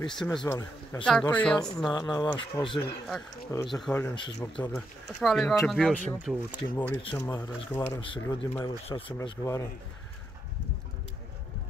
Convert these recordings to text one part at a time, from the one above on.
Vi ste me zvali. Ja sam Tako došao na, na vaš poziv. Tako. E, Zahvaljujem se zbog toga. Hvala Inače, vama bio sam tu u tim ulicama, razgovarao sa ljudima, evo sad sam razgovarao.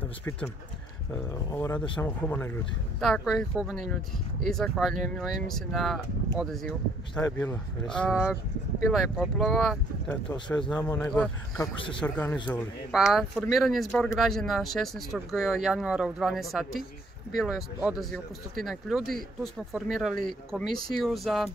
Da vas pitam, e, ovo rade samo humane ljudi. Tako je, humani ljudi. I zahvaljujem im se na odazivu. Šta je bilo? A, bila je poplava, Da, to sve znamo, nego kako ste se organizovali? pa formiran je zbor građana 16. januara u 12 sati. Bilo je odaziv oko stotinak ljudi. Tu smo formirali komisiju za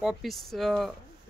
popis e,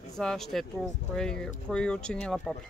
za štetu koju, koju je učinila poplava.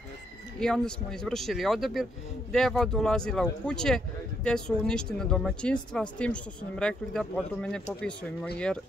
I onda smo izvršili odabir gde je voda ulazila u kuće, gde su uništena domaćinstva, s tim što su nam rekli da podrume ne popisujemo, jer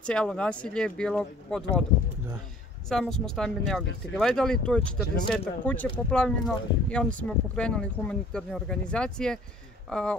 celo nasilje je bilo pod vodom. Da. Samo smo stambene objekte gledali, tu je 40 kuća poplavljeno i onda smo pokrenuli humanitarne organizacije.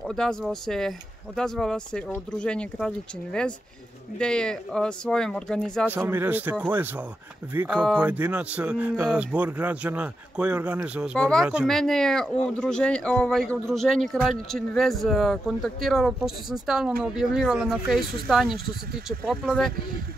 Odazvao se, odazvala se udruženje Kraljičin vez, gde je a, svojom organizacijom... Samo mi recite, ko je zvao? Vi kao A, pojedinac, e, n- zbor građana, ko je organizovao Pa zbor ovako, građana? mene je udruženje, ovaj, udruženje Kraljičin vez a, kontaktiralo, pošto sam stalno objavljivala na fejsu stanje što se tiče poplave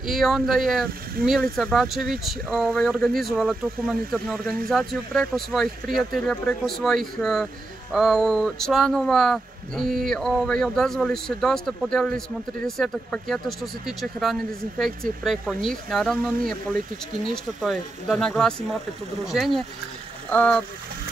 i onda je Milica Bačević ovaj, organizovala tu humanitarnu organizaciju preko svojih prijatelja, preko svojih a, a, članova i ovaj, odazvali se dosta, podelili smo 30 paketa što se tiče hrane dezinfekcije preko njih, naravno nije politički ništa, to je da naglasim opet udruženje.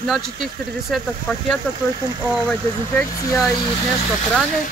Znači tih 30 paketa, to je ovaj, dezinfekcija i nešto hrane.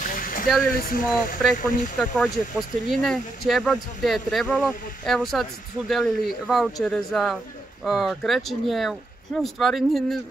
Delili smo preko njih takođe posteljine, ćebad, gde je trebalo. Evo sad su delili vaučere za a, krečenje, u stvari,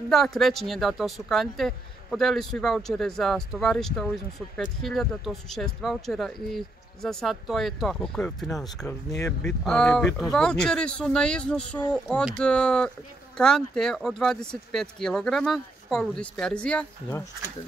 da, krečenje, da, to su kante. Podelili su i vaučere za stovarišta u iznosu od 5000, to su šest vaučera i za sad to je to. Koliko je finanska? Nije bitno, ali je bitno zbog njih. Vaučeri su na iznosu od e, kante od 25 kg, poludisperzija. Da. Da.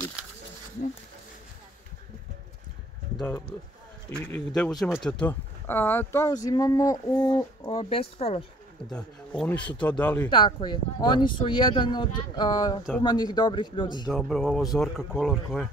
Da, i, I gde uzimate to? A, to uzimamo u Best Color. Da. Oni su to dali. Tako je. Oni su jedan od a, Da. humanih dobrih ljudi. Dobro, ovo Zorka Kolor koje?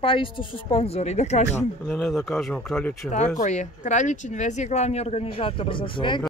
Pa isto su sponzori, da Da, kažem. ne, ne da kažemo Kraljičin vez. Tako je. Kraljičin vez je glavni organizator za sve. Dobro.